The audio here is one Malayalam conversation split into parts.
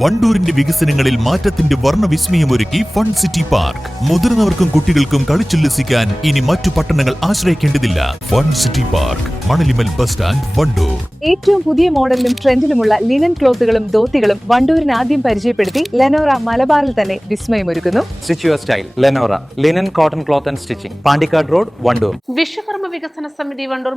വണ്ടൂരിന്റെ വികസനങ്ങളിൽ മാറ്റത്തിന്റെ വർണവിസ്മയമൊരുക്കി ഫൺ സിറ്റി പാർക്ക്. മുതിർന്നവർക്കും കുട്ടികൾക്കും കളിച്ചുല്ലസിക്കാൻ ഇനി മറ്റു പട്ടണങ്ങൾ ആശ്രയിക്കേണ്ടതില്ല. Fun city park Manalimal bus stand Wandoor. ഏറ്റവും പുതിയ മോഡലിലും ട്രെൻഡിലുമുള്ള ലിനൻ ക്ലോത്തുകളും ധോത്തികളും വണ്ടൂരിന് ആദ്യം പരിചയപ്പെടുത്തി ലെനോറ മലബാറിൽ തന്നെ വിസ്മയമൊരുക്കുന്നു. Stitch style Lenora linen cotton cloth and stitching Pandikkad road Wandoor Vishwakarma വികസന സമിതി വണ്ടൂർ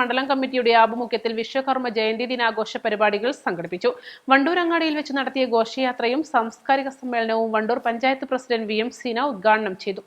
മണ്ഡലം കമ്മിറ്റിയുടെ ആഭിമുഖ്യത്തിൽ വിശ്വകർമ്മ ജയന്തി ദിനാഘോഷ പരിപാടികൾ സംഘടിപ്പിച്ചു. വണ്ടൂർ അങ്ങാടിയിൽ വെച്ച് നടത്തിയ ഘോഷയാത്രയും സാംസ്കാരിക സമ്മേളനവും Wandoor panchayat president V M Seena ഉദ്ഘാടനം ചെയ്തു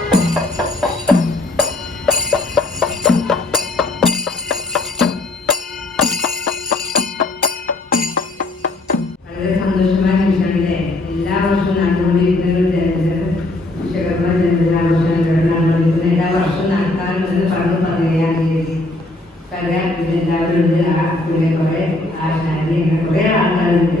എല്ലാവരും ഉണ്ട് ആ ഇവിടെ കുറെ ആശാരി അങ്ങനെ കുറെ ആൾക്കാരുണ്ട്.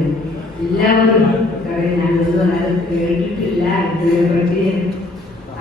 ഞാനൊന്നും അത് കേട്ടിട്ടില്ല. ഇതിനെപ്പറ്റി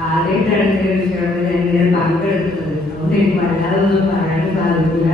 ആദ്യമായിട്ടാണ് വിശ്വകർമ്മ ജനദിനം പങ്കെടുത്തത്. അതുകൊണ്ട് എനിക്ക് വല്ലാതെ ഒന്നും പറയാൻ സാധിക്കില്ല.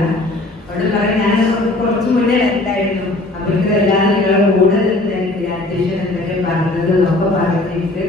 ഞാൻ കുറച്ച് മുന്നേ എന്തായിരുന്നു അവർക്ക് എല്ലാവരും നിങ്ങളുടെ കൂടെ നിന്ന് അധ്യക്ഷൻ എന്തൊക്കെ പറഞ്ഞത് പറഞ്ഞിട്ട്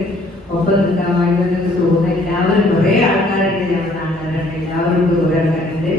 ഒപ്പം നിൽക്കാമായിരുന്നു തോന്നുന്നു. എല്ലാവരും കുറേ ആൾക്കാരുണ്ട് ഞങ്ങളുടെ നാട്ടുകാരുണ്ട് എല്ലാവരും കുറെ ആൾക്കാരുണ്ട്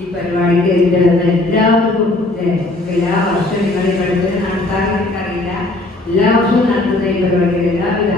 ഈ പരിപാടിക്ക് എതിരുന്ന എല്ലാവർക്കും എല്ലാ വർഷവും നിങ്ങൾ പരിപാടി നടത്താൻ എനിക്കറിയില്ല. എല്ലാ വർഷവും നടത്തുന്ന ഈ പരിപാടി എല്ലാവിധ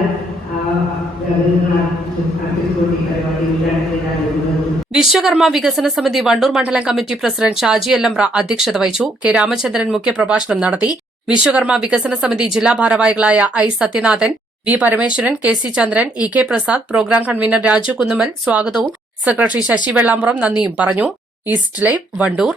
വിശ്വകർമ്മ വികസന സമിതി വണ്ടൂർ മണ്ഡലം കമ്മിറ്റി പ്രസിഡന്റ് ഷാജി എല്ലംറ അധ്യക്ഷത വഹിച്ചു. കെ രാമചന്ദ്രൻ മുഖ്യപ്രഭാഷണം നടത്തി. വിശ്വകർമ്മ വികസന സമിതി ജില്ലാ ഭാരവാഹികളായ I Sathyanathan V Parameswaran K C Chandran E K Prasad programme convener Raju Kunnumal സ്വാഗതവും സെക്രട്ടറി ശശി വെള്ളാമ്പുറം നന്ദിയും പറഞ്ഞു. East live Wandoor.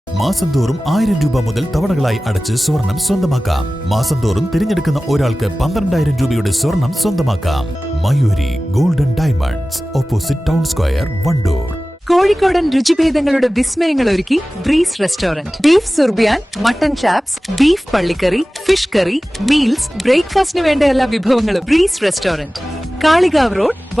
മാസം തോറും ആയിരം രൂപ മുതൽ തവണകളായി അടച്ച് സ്വർണം സ്വന്തമാക്കാം. മാസം തോറും തിരഞ്ഞെടുക്കുന്ന ഒരാൾക്ക് പന്ത്രണ്ടായിരം രൂപയുടെ സ്വർണം സ്വന്തമാക്കാം. Mayuri golden diamonds opposite town square Wandoor. കോഴിക്കോടൻ രുചിഭേദങ്ങളുടെ വിസ്മയങ്ങൾ ഒരുക്കി ബ്രീസ് റെസ്റ്റോറന്റ്. ബീഫ് സുർബിയാൻ മട്ടൻ ചാപ്സ് ബീഫ് പള്ളിക്കറി ഫിഷ് കറി മീൽസ് ബ്രേക്ക്ഫാസ്റ്റിന് വേണ്ട എല്ലാ വിഭവങ്ങളും breeze restaurant. Kalikavu road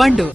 Wandoor.